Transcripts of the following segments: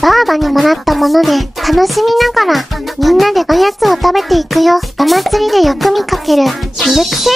ばあばにもらったもので楽しみながらみんなでおやつを食べていくよ。お祭りでよく見かける。ミルクせん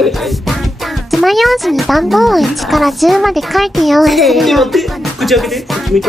べい。爪楊枝に番号を1から10まで書いて用意するよ。待って口開けてこっち向いて。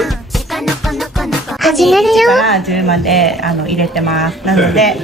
始めるよ。1から10まであの入れてます。なので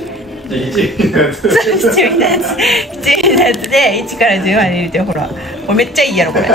七味のやつ七味のやつで1から10まで入れてほらめっちゃいいやろこれ。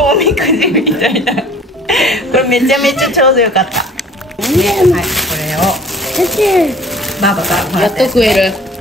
おみくじみたいな これめちゃめちゃちょうどよかったではいこれをバーバやっと食える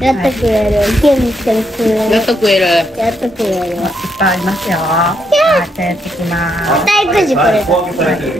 やってくれる。ゲームしてくれる。やっと食えるやってくれる。いっぱいありますよやってきます当たりくじこれだ。これが当たり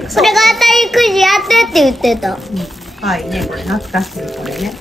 くじやってって言ってた。はいねこれ懐かしいこれね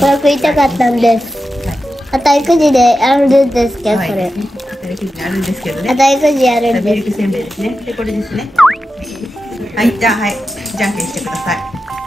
これ食いたかったんです。当たりくじでやるんですけど、はいこれ。あるんですけどね当たりくじやるんです。ミルクせんべいですね。で、これですね。はい、じゃあ、はい、じゃんけんしてください。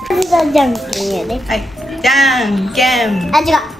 これがじゃんけんやね。はい、じゃんけん。あ、違う。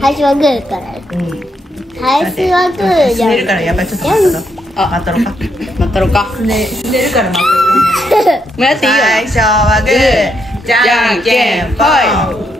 最初はグーから。うん。最初はグーじゃん。滑るから、やっぱりちょっと待っとろう。あ、待っとろうか。なったろかね、滑るから待っとろう。もうやっていいよ最初はグー、じゃんけんぽい。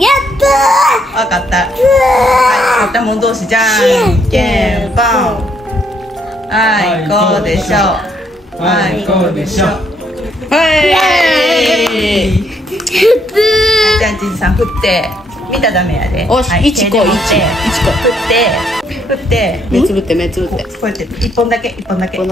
やったわかった。はい、買ったもん同士、じゃん。けんぽん。はい、こうでしょう。はい、こうでしょう。はいじゃんちんさん振って。見たらダメやで。おしはい一個一個手で持って一個振って振って。目つぶって目つぶって。こうやって一本だけ一本だけ。一。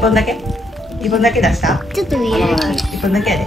本だけ？一本だけ？出した？ちょっと見える。一本だけやで。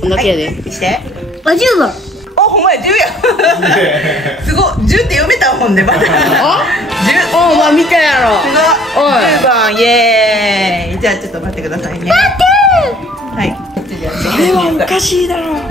こんだけやで。はいしてあ、十番。おほんまや10や。すごい。10って読めたもんねまだ10すおお前見たやろ。ごい。おい。10番イエーイ。じゃあちょっと待ってくださいね。はいこっちでやってこれはおかしいだろ。やっ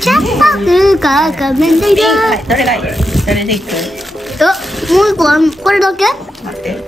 ちゃった。くか仮面ライダはいどれがいい？どれでいく？ー。あ、もう一個あんこれだけ？待って。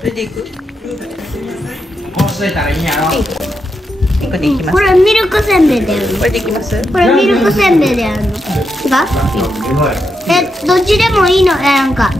それでいく？こうしといたらいいんやろピンクでいきますこれミルクせんべいでやるのこれでいきます？これミルクせんべいでやるの違うえ、どっちでもいいの？やんか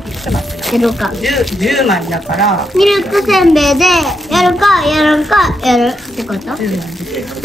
やるか。10, 10枚だから。ミルクせんべいでやるかやらんかやるってこと？そう10枚ですちょっ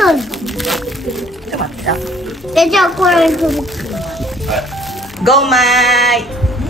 と待って。なえ、じゃあこれ振る。5枚。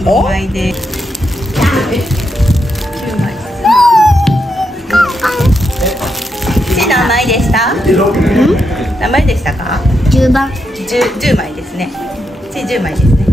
5枚でした？何枚でしたか？10番。10, 10枚ですね。次10枚ですね。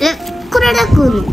え、これで食うの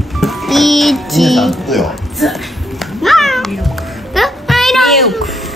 1よ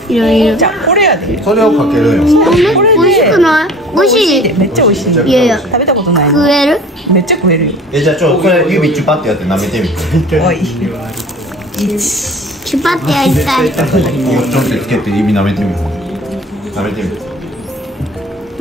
え、いろいろ。じゃあこれやで。それをかけるよ。これで美味しくない？美味しい？で。めっちゃ美味しいいやいや。食べたことない食える？めっちゃ食えるよ。えじゃあちょこれ指チュパってやって舐めてみて。おい。1チュパってやりたい。ちょっとつけて指舐めてみて舐めてみて。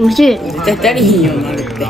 面白い。絶対足りひんようになるって。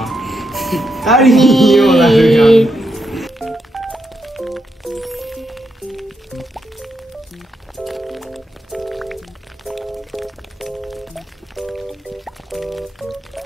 ありによう。なる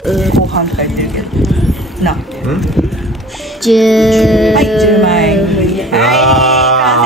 が後半とか言ってるけど。な。10はい、10枚。は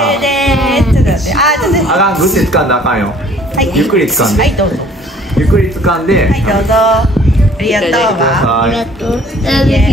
い、完成です。ちょっと待って、あー、ちょっと待って。あかん、グッて掴んだらあかんよ。はい、ゆっくり掴んで。はい、どうぞ。ゆっくり掴んで、はい、どうぞ。ありがとうわ。はありがとう食べ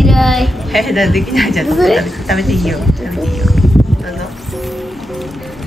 嫌いえ、だ、できないじゃん。食べて、食べていいよ。食べていいよ。どうぞ。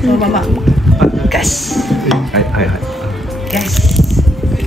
そのまま。ガシ。い。はいはいはい。ガシ。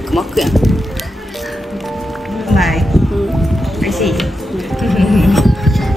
クマックやんうまい。美味しい。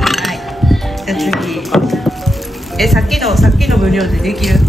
はい。じゃ、次。え、さっきの、さっきの分量でできる？はい、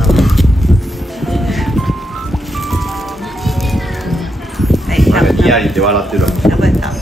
あれニヤリって笑ってるわ何番やった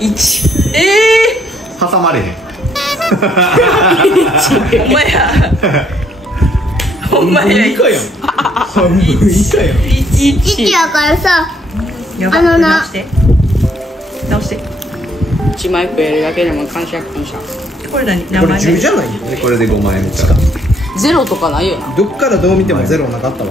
一え挟まれへん。えー、ほんまやほんまや以下やん。半分以下やん1やからさやばあのな直して。直して。1枚食えるだけでも感謝感謝。これ何？これ何？枚10じゃないよでこれで5万円か。ゼロとかないよな。どっからどう見てもゼロなかったわ。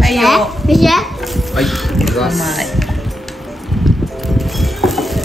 はいよ。見せて。はいうまい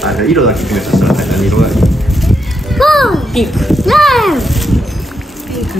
あじゃあ色だけ決めさせてください。何色がい。い。フォーピンクピンク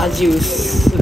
味薄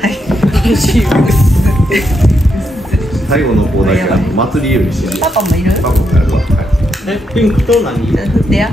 はい。味薄最後のコーナーから祭りよりしてるパパもい。るパパもやるわはい。えピンクと何振ってや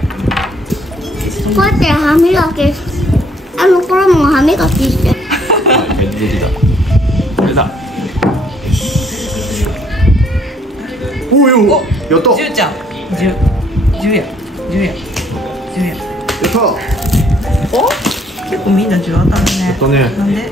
こうやって歯磨きあの頃も歯磨きしていおいやったじゅうちゃん。じゅうじゅうや。じゅうや。じゅうや。やったお？結構みんなじゅう当たるね。とね。なんで？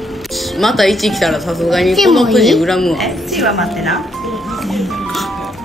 また1来たらさすがにこのくじ恨むわ。えちは待ってな。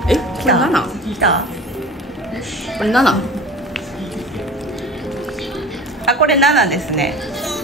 えこれ来た？7? 来た？これ 7? あこれ七ですね。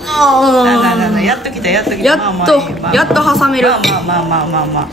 あ七七やっと来たやっと来た。やっとやっと挟める。まあまあまあまあまあ。まあ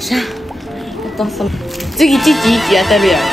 次父1当たるやろ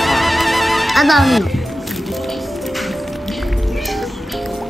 あだんの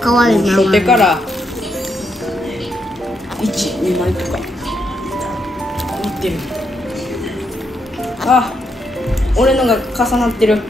かわいいな。初手から。12枚とか。持ってる。あ俺のが重なってる。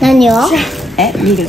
何を？え見る。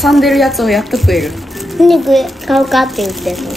挟んでるやつをやっと食える。肉買うかって言ってんの。なん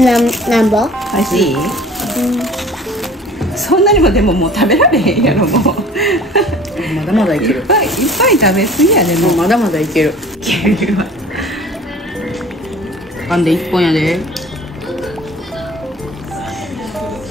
なんぼ？美味しい、そんなにもでももう食べられへんやろもう。まだまだいける。いっぱいいっぱい食べ過ぎやでもう。もうまだまだいける。いけるわ。あんで1本やで？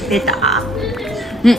出た。うん。うっ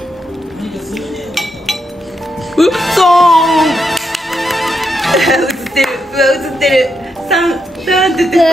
そ 映ってる。うわ映ってる。三三って言ってかわ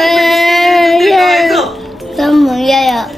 いそうサンも嫌や。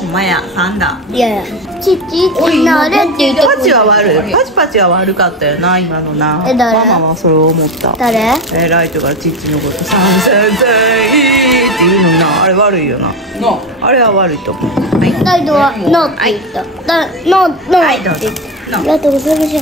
ほんまや三だ？嫌や。父ってなれって言ってパチは悪い。パチパチは悪かったよな今のな。え誰？ママはそれを思った。誰？えライトがチッチのこと「三三三いい」って言うのにな。あれ悪いよな。の。あれは悪いと思う。はい。ライトはノーって言った。だノーノーって言った。ライト。がそれじゃ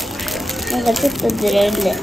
なんかちょっとずれるんで。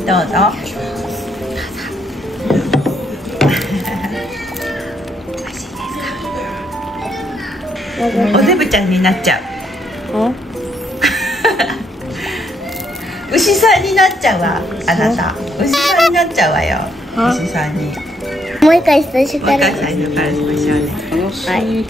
どうぞおデブちゃんになっちゃう。牛さんになっちゃうわあなた。牛さんになっちゃうわよ牛さんに。ももう一回最初うから。一回最初からしましょうねはいもう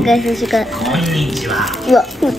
一回最初から。こんにちは。うわ。うん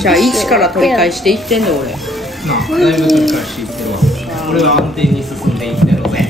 じゃあ1から取り返していってんだ俺。なあ。だいぶ繰り返しいってるわ。俺は安定に進んでいってるので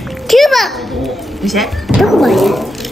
見せ。9番どこまで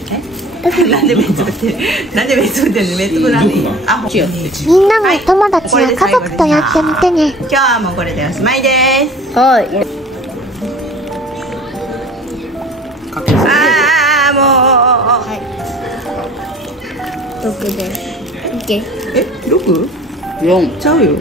なんで目つぶってなんで目つぶってんの目つぶらんでいいみんなもお友達や家族とやってみてね。今日はもうこれでおしまいです。はい。ああもう。6でいけえ六？4ちゃうよ。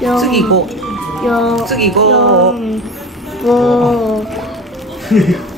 四。次五四。次五四。五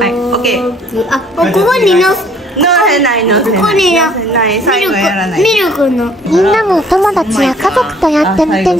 はいオッケー六あここにのす乗せない乗せない。ここにな乗せない最ミル後やらない。クミルクのみんなもお友達や家族とやってみて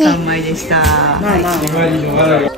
あ最後ね